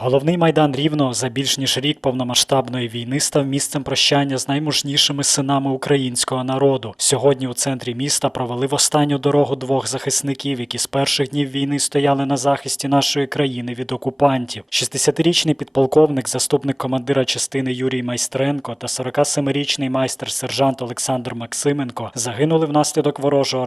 Головний майдан Рівного за більш ніж рік повномасштабної війни став місцем прощання з наймужнішими синами українського народу. Сьогодні у центрі міста провели в останню дорогу двох захисників, які з перших днів війни стояли на захисті нашої країни від окупантів. 60-річний підполковник, заступник командира частини Юрій Майстренко та 47-річний майстер-сержант Олександр Максименко загинули внаслідок ворожого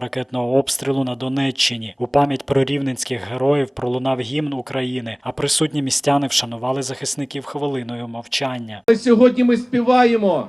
ракетного обстрілу на Донеччині. У пам'ять про рівненських героїв пролунав гімн України, а присутні містяни вшанували захисників хвилиною мовчання. Сьогодні ми співаємо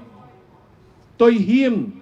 той гімн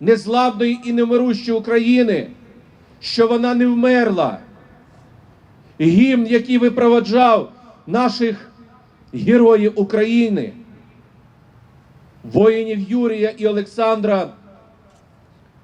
незламної і немирущої України, що вона не вмерла. Гімн, який випроваджав наших героїв України, воїнів Юрія і Олександра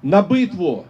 на битву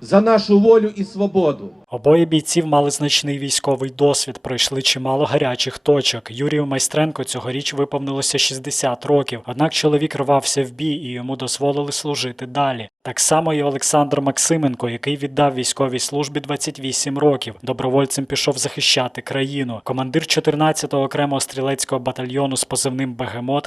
за нашу волю і свободу. Обоє бійців мали значний військовий досвід, пройшли чимало гарячих точок. Юрію Майстренко цьогоріч виповнилося 60 років. Однак чоловік рвався в бій і йому дозволили служити далі. Так само і Олександр Максименко, який віддав військовій службі 28 років. Добровольцем пішов захищати країну. Командир 14-го окремого стрілецького батальйону з позивним Бегемот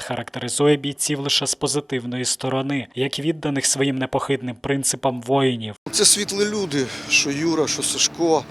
характеризує бійців лише з позитивної сторони, як відданих своїм непохитним принципам воїнів. Це світлі люди, що Юра, що Сашко.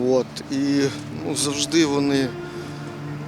От, і ну, завжди вони,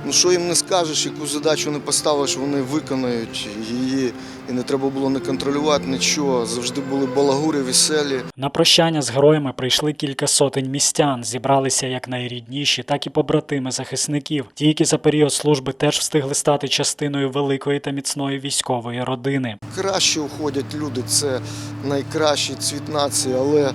ну що їм не скажеш, яку задачу не поставиш, вони виконають її. І не треба було не контролювати нічого. Завжди були балагури, веселі. На прощання з героями прийшли кілька сотень містян. Зібралися як найрідніші, так і побратими захисників. Ті, які за період служби теж встигли стати частиною великої та міцної військової родини. Краще уходять люди, це найкращий цвіт нації. Але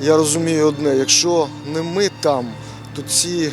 я розумію одне: якщо не ми там, то ці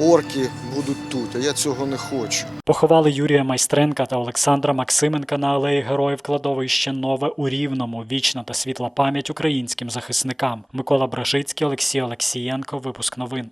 орки будуть тут. А я цього не хочу. Поховали Юрія Майстренка та Олександра Максименка на алеї Героїв кладовище Нове у Рівному. Вічна та світла пам'ять українським захисникам. Микола Бражицький, Олексій Олексієнко. Випуск новин.